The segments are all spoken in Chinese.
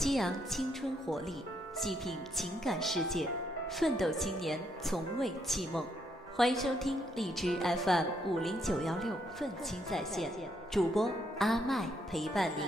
激昂青春活力，细品情感世界，奋斗青年从未弃梦。欢迎收听荔枝 FM 五零九幺六愤青在线，主播阿麦陪伴您。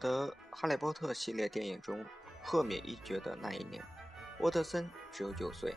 得《哈利波特》系列电影中赫敏一角的那一年，沃特森只有九岁，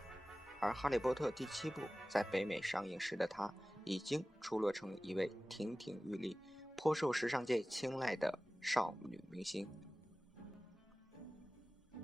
而《哈利波特》第七部在北美上映时的他，已经出落成一位亭亭玉立、颇受时尚界青睐的少女明星。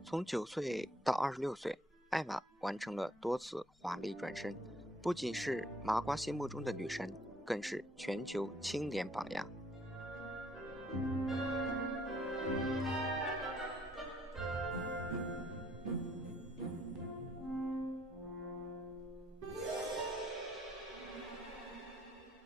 从九岁到二十六岁，艾玛完成了多次华丽转身，不仅是麻瓜心目中的女神，更是全球青年榜样。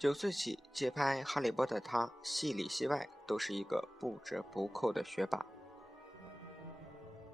九岁起接拍《哈利波特》，他戏里戏外都是一个不折不扣的学霸。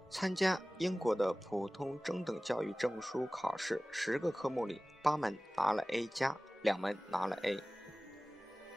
参加英国的普通中等教育证书考试，十个科目里八门拿了 A 加，两门拿了 A。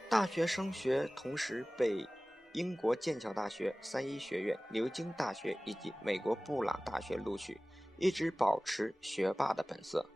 大学升学同时被英国剑桥大学、三一学院、牛津大学以及美国布朗大学录取，一直保持学霸的本色。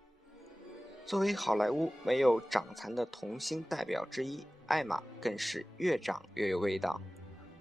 作为好莱坞没有长残的童星代表之一，艾玛更是越长越有味道。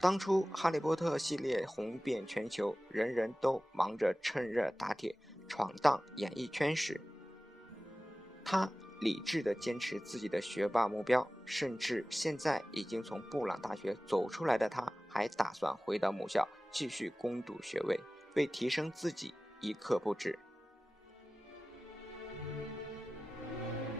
当初《哈利波特》系列红遍全球，人人都忙着趁热打铁闯荡演艺圈时，她理智地坚持自己的学霸目标。甚至现在已经从布朗大学走出来的她，还打算回到母校继续攻读学位，为提升自己一刻不止。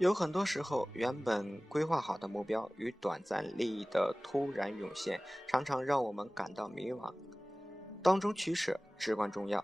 有很多时候，原本规划好的目标与短暂利益的突然涌现，常常让我们感到迷茫。当中取舍至关重要，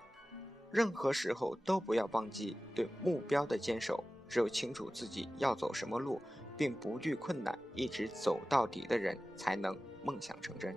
任何时候都不要忘记对目标的坚守。只有清楚自己要走什么路，并不惧困难，一直走到底的人，才能梦想成真。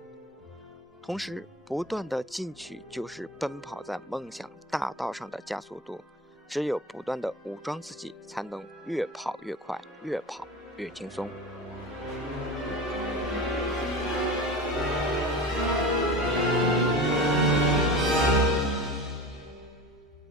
同时，不断的进取就是奔跑在梦想大道上的加速度。只有不断的武装自己，才能越跑越快，越跑越轻松。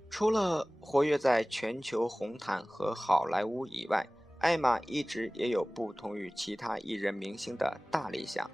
除了活跃在全球红毯和好莱坞以外，艾玛一直也有不同于其他艺人明星的大理想，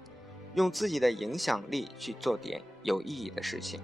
用自己的影响力去做点有意义的事情。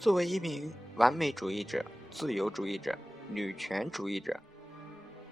作为一名完美主义者、自由主义者、女权主义者，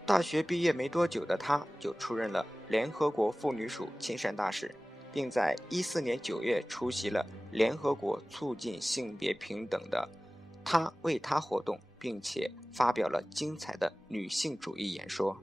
大学毕业没多久的她就出任了联合国妇女署亲善大使，并在一四年九月出席了联合国促进性别平等的“她为她”活动，并且发表了精彩的女性主义演说。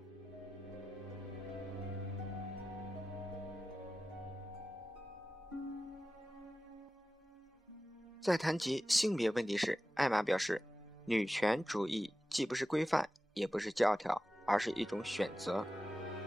在谈及性别问题时，艾玛表示，女权主义既不是规范，也不是教条，而是一种选择。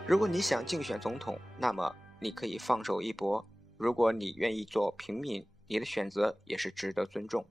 如果你想竞选总统，那么你可以放手一搏；如果你愿意做平民，你的选择也是值得尊重。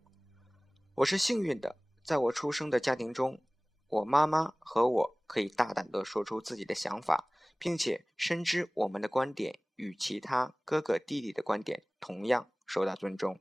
我是幸运的，在我出生的家庭中，我妈妈和我可以大胆地说出自己的想法，并且深知我们的观点与其他哥哥弟弟的观点同样受到尊重。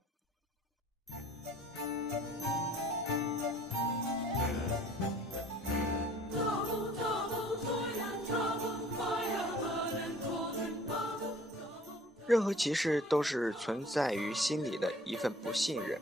任何歧视都是存在于心里的一份不信任。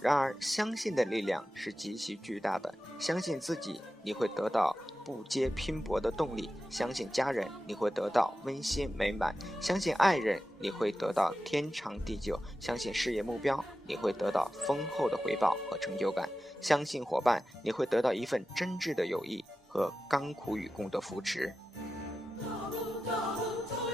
然而，相信的力量是极其巨大的。相信自己，你会得到不接拼搏的动力；相信家人，你会得到温馨美满；相信爱人，你会得到天长地久；相信事业目标，你会得到丰厚的回报和成就感；相信伙伴，你会得到一份真挚的友谊和甘苦与共的扶持。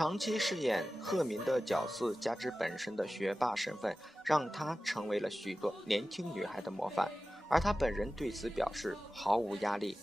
长期饰演赫敏的角色，加之本身的学霸身份，让她成为了许多年轻女孩的模范。而她本人对此表示毫无压力，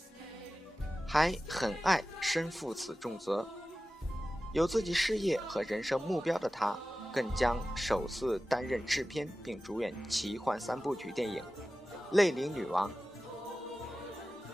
还很爱身负此重责。有自己事业和人生目标的她，更将首次担任制片并主演奇幻三部曲电影《泪灵女王》。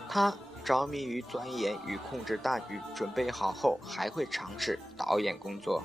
她着迷于钻研与控制大局，准备好后还会尝试导演工作。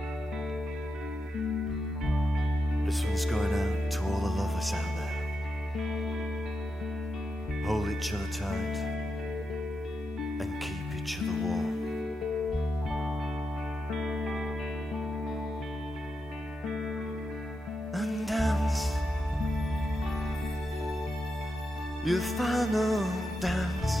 Your final dance.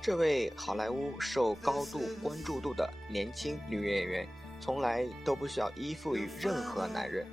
这位好莱坞受高度关注度的年轻女演员，从来都不需要依附于任何男人。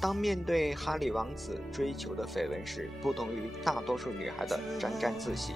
当面对哈利王子追求的绯闻时，不同于大多数女孩的沾沾自喜，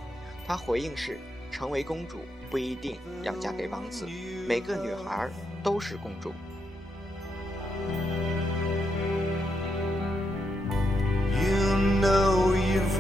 她回应是：成为公主不一定要嫁给王子，每个女孩都是公主。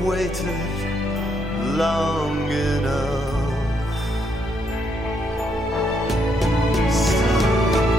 waited long enough.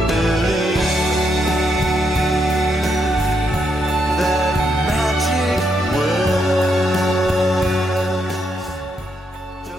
Believe that magic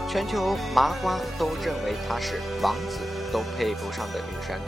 全球麻瓜都认为她是王子都配不上的女神，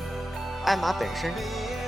艾玛本身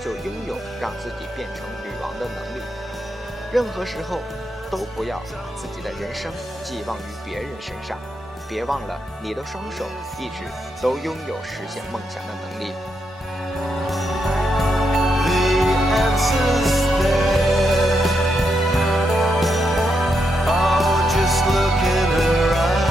就拥有让自己变成女王的能力。任何时候，都不要把自己的人生寄望于别人身上，别忘了你的双手一直都拥有实现梦想的能力。The answer's there. Oh, just look in her eyes.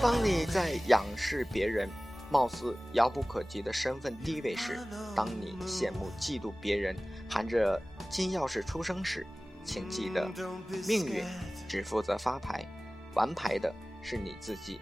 当你在仰视别人貌似遥不可及的身份地位时，当你羡慕嫉妒别人含着金钥匙出生时，请记得，命运只负责发牌，玩牌的是你自己。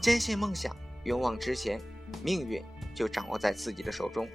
坚信梦想，勇往直前，命运就掌握在自己的手中，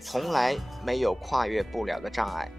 从来没有跨越不了的障碍。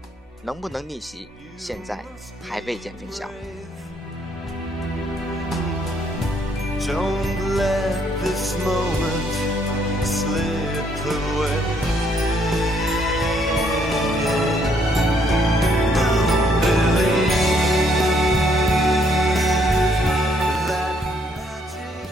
能不能逆袭，现在还未见分晓。Don't let this moment slip away. Don't believe that magic.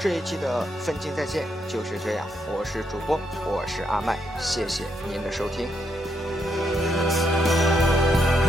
这一期的奋进在线就是这样，我是主播，我是阿麦，谢谢您的收听。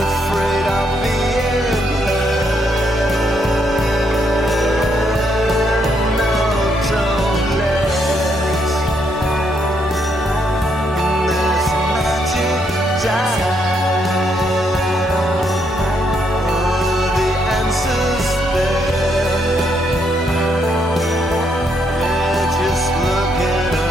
Afraid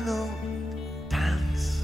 final dance.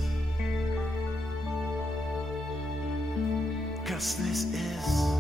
Cause this is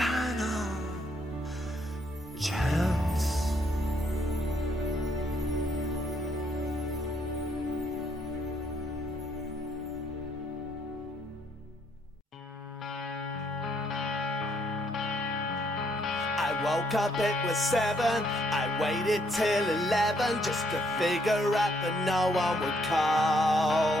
woke up, it was seven. I waited till eleven just to figure out that no one would call.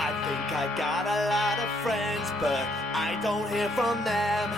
I think I got a lot of friends, but I don't hear from them.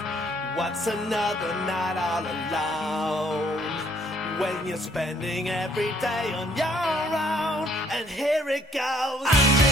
What's another night all alone? when you're spending every day on your own. And here it goes.